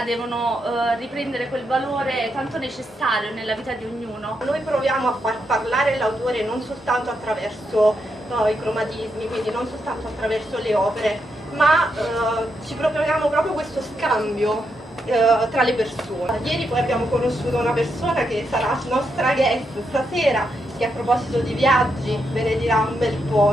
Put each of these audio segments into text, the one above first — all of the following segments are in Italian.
devono uh, riprendere quel valore tanto necessario nella vita di ognuno. Noi proviamo a far parlare l'autore non soltanto attraverso no, i cromatismi, quindi non soltanto attraverso le opere, ma uh, ci proponiamo proprio questo scambio Uh, tra le persone. Ieri poi abbiamo conosciuto una persona che sarà nostra guest stasera che a proposito di viaggi ve ne dirà un bel po'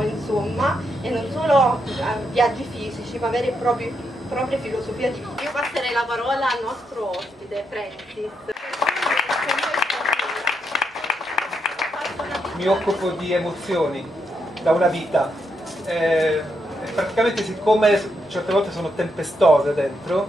insomma e non solo uh, viaggi fisici ma vere e proprie, proprie filosofia di vita. Io passerei la parola al nostro ospite Francis. Mi occupo di emozioni da una vita. Eh, praticamente siccome certe volte sono tempestose dentro,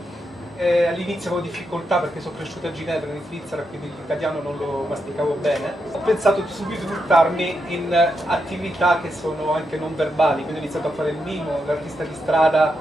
eh, all'inizio avevo difficoltà perché sono cresciuto a Ginevra in Svizzera, quindi l'italiano non lo masticavo bene. Ho pensato subito di buttarmi in attività che sono anche non verbali, quindi ho iniziato a fare il mimo, l'artista di strada,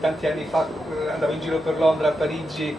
tanti anni fa eh, andavo in giro per Londra, a Parigi,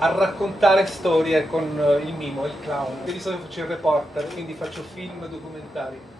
a raccontare storie con eh, il mimo, il clown. Di solito faccio il reporter, quindi faccio film documentari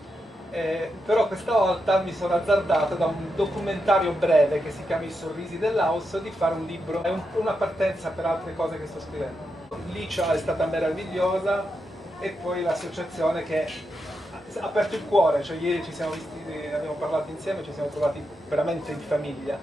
eh, però questa volta mi sono azzardato da un documentario breve che si chiama I sorrisi dell'Aus di fare un libro, è un, una partenza per altre cose che sto scrivendo. Licia è stata meravigliosa e poi l'associazione che ha aperto il cuore, cioè ieri ci siamo visti, abbiamo parlato insieme, ci siamo trovati veramente in famiglia.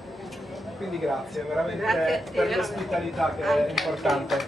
Quindi grazie, veramente grazie, per l'ospitalità che è importante.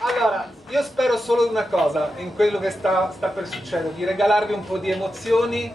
Allora, solo una cosa in quello che sta, sta per succedere, di regalarvi un po' di emozioni,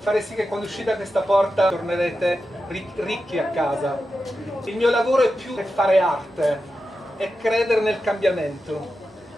fare sì che quando uscite da questa porta tornerete ricchi a casa. Il mio lavoro è più che fare arte, è credere nel cambiamento.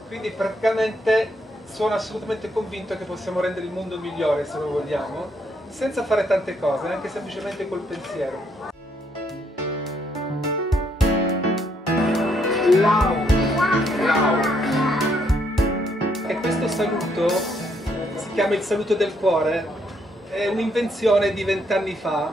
Quindi praticamente sono assolutamente convinto che possiamo rendere il mondo migliore se lo vogliamo, senza fare tante cose, anche semplicemente col pensiero. Wow. Saluto si chiama il saluto del cuore, è un'invenzione di vent'anni fa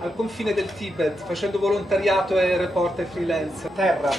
al confine del Tibet, facendo volontariato e reporter freelance. Terra,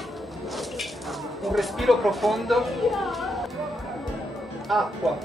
un respiro profondo, acqua,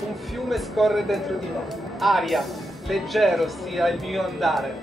un fiume scorre dentro di me, aria, leggero sia il mio andare,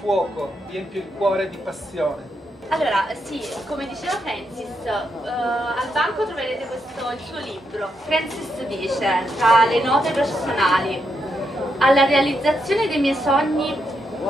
fuoco, riempie il cuore di passione. Allora, sì, come diceva Francis, uh, al banco troverete questo, il suo libro. Francis dice, tra le note personali, alla realizzazione dei miei sogni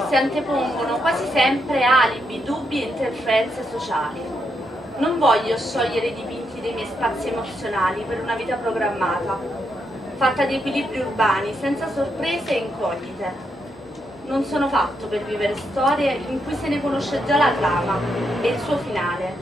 si antepongono quasi sempre alibi, dubbi e interferenze sociali. Non voglio sciogliere i dipinti dei miei spazi emozionali per una vita programmata, fatta di equilibri urbani, senza sorprese e incognite non sono fatto per vivere storie in cui se ne conosce già la trama e il suo finale,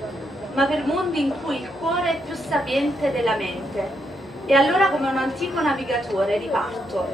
ma per mondi in cui il cuore è più sapiente della mente. E allora come un antico navigatore riparto.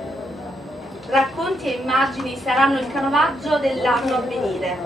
Racconti e immagini saranno il canovaggio dell'anno a venire,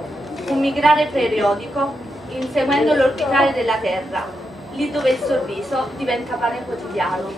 un migrare periodico inseguendo l'orbitale della Terra, lì dove il sorriso diventa pane quotidiano.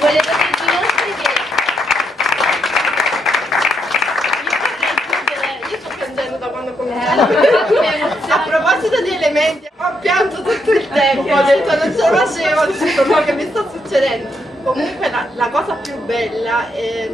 Voglio a proposito di elementi, ho pianto tutto il tempo, ho detto non ce la facevo, tutto quello che mi sta succedendo. Comunque la, la cosa più bella è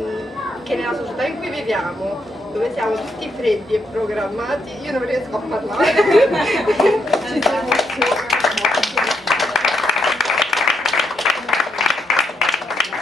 che nella società in cui viviamo, dove siamo tutti freddi e programmati, io non riesco a parlare.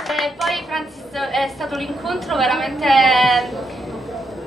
Ci e poi Francis è stato un incontro veramente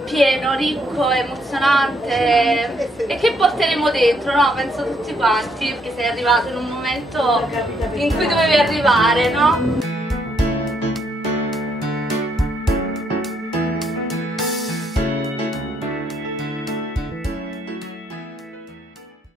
pieno, ricco, emozionante e che porteremo dentro, no? Penso tutti quanti, perché sei arrivato in un momento in cui dovevi arrivare, no?